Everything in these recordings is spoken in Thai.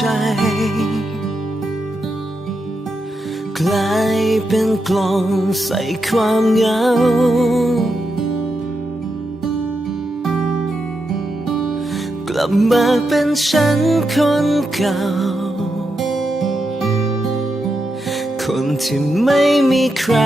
ใจกลายเป็นกล่องใส่ความเหงา กลับมาเป็นฉันคนเก่า คนที่ไม่มีใคร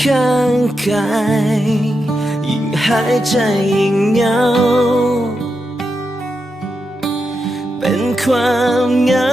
ข้างกายยิ่งหายใจยิ่งเหงา เป็นความเหงา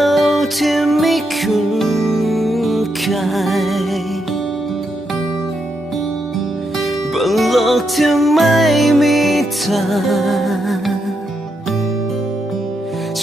ที่ไม่คุ้นเคยบนโลกที่ไม่มีเธอ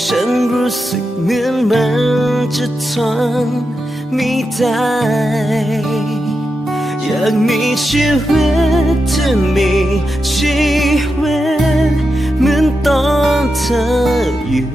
ฉันรู้สึกเหมือนมันจะทนไม่ได้ อยากมีชีวิตที่มีชีวิตเหมือนตอนเธออยู่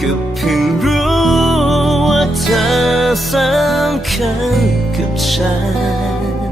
ก็เพิ่งรู้ว่าเธอสำคัญกับฉัน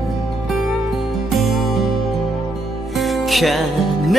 แค่ไหน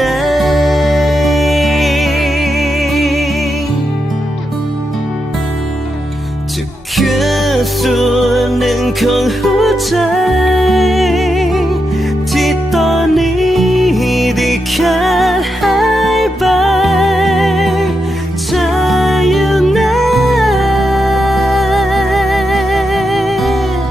จะคือส่วนหนึ่งของหัวใจ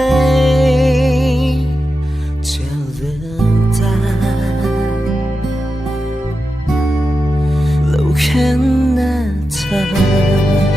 ไหมจะลื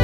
ม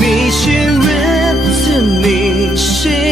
มีชีวิตที่มีชี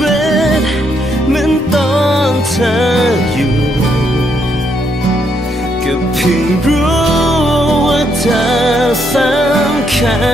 วิตเหมือนตอนเธออยู่ก็เพียงรู้ว่าเธอสำคัญ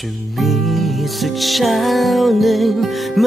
จะมีสักเช้าหนึ่งไหม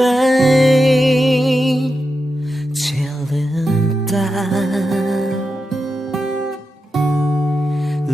ที่ลืมตา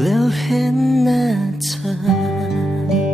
แล้วเห็นหน้าเธอ